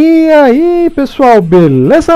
aí, pessoal, beleza?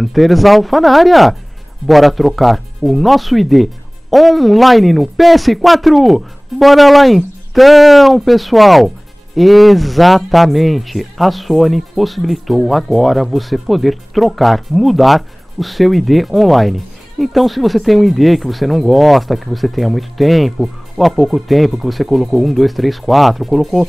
Hunters Alpha na área. Bora trocar o nosso ID online no PS4? Bora lá então, pessoal. Exatamente. A Sony possibilitou agora você poder trocar, mudar o seu ID online. Então, se você tem um ID que você não gosta, que você tem há muito tempo, ou há pouco tempo, que você colocou 1, 2, 3, 4, colocou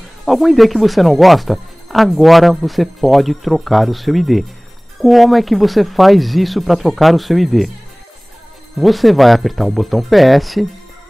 algum ID que você não gosta, agora você pode trocar o seu ID. Como é que você faz isso para trocar o seu ID? Você vai apertar o botão PS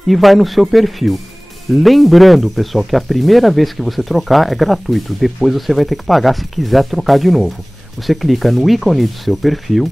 e vai no seu perfil. Lembrando, pessoal, que a primeira vez que você trocar é gratuito, depois você vai ter que pagar se quiser trocar de novo. Você clica no ícone do seu perfil,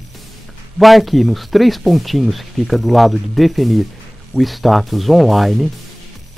vai aqui nos três pontinhos que fica do lado de definir o status online,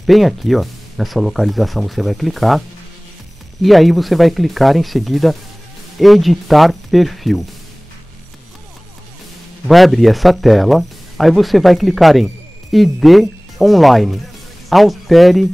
bem aqui, ó, nessa localização você vai clicar, e aí você vai clicar em seguida editar perfil. Vai abrir essa tela, aí você vai clicar em ID online, altere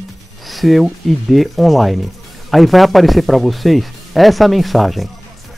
seu ID online. Aí vai aparecer para vocês essa mensagem.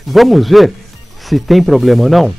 Vamos ver se tem problema ou não?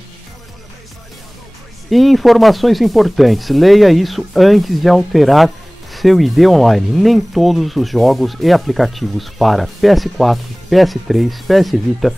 Informações importantes. Leia isso antes de alterar seu ID online. Nem todos os jogos e aplicativos para PS4, PS3, PS Vita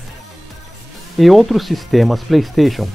e outros sistemas PlayStation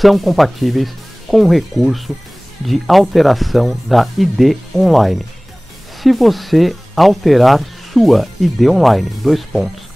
são compatíveis com o recurso de alteração da ID online. Se você alterar sua ID online, dois pontos,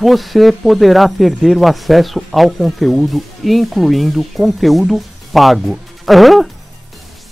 você poderá perder o acesso ao conteúdo, incluindo conteúdo pago. Hã?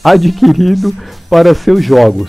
Adquirido para seus jogos.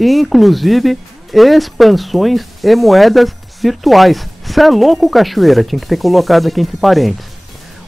Inclusive expansões e moedas virtuais. Você é louco, cachoeira? Tinha que ter colocado aqui entre parênteses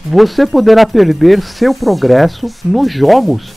você poderá perder seu progresso nos jogos,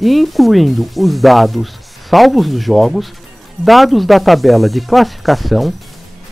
incluindo os dados salvos dos jogos, dados da tabela de classificação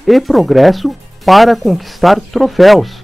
e progresso para conquistar troféus.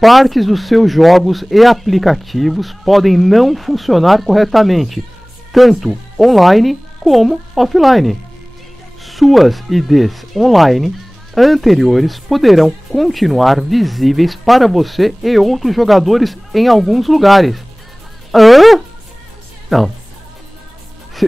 Partes dos seus jogos e aplicativos podem não funcionar corretamente, tanto online como offline. Suas IDs online anteriores poderão continuar visíveis para você e outros jogadores em alguns lugares. Hã? Não.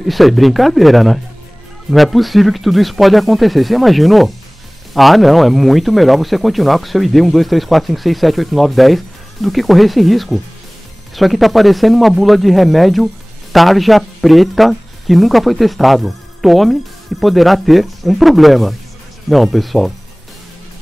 Isso é brincadeira, né? Não é possível que tudo isso pode acontecer. Você imaginou? Ah, não, é muito melhor você continuar com seu ID 1, 2, 3, 4, 5, 6, 7, 8, 9, 10 do que correr esse risco. Isso aqui está parecendo uma bula de remédio tarja preta que nunca foi testado. Tome e poderá ter um problema. Não, pessoal.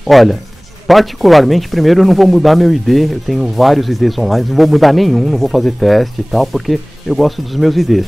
Olha, particularmente, primeiro eu não vou mudar meu ID, eu tenho vários IDs online, não vou mudar nenhum, não vou fazer teste e tal, porque eu gosto dos meus IDs.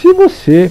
Se você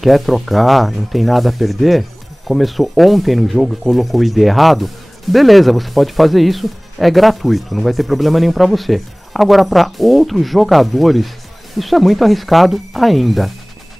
quer trocar, não tem nada a perder, começou ontem no jogo e colocou o ID errado, beleza, você pode fazer isso, é gratuito, não vai ter problema nenhum para você. Agora, para outros jogadores, isso é muito arriscado ainda.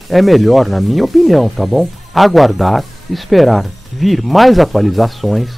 É melhor, na minha opinião, tá bom? Aguardar, esperar vir mais atualizações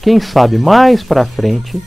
quem sabe mais para frente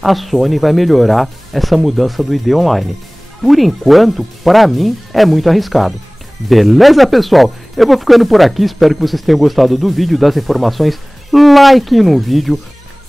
a Sony vai melhorar essa mudança do ID online. Por enquanto, para mim é muito arriscado. Beleza, pessoal? Eu vou ficando por aqui, espero que vocês tenham gostado do vídeo, das informações. Like no vídeo,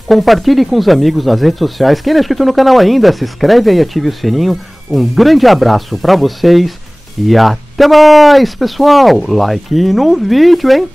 compartilhe com os amigos nas redes sociais. Quem não é inscrito no canal ainda, se inscreve e ative o sininho. Um grande abraço para vocês e até mais, pessoal! Like no vídeo, hein?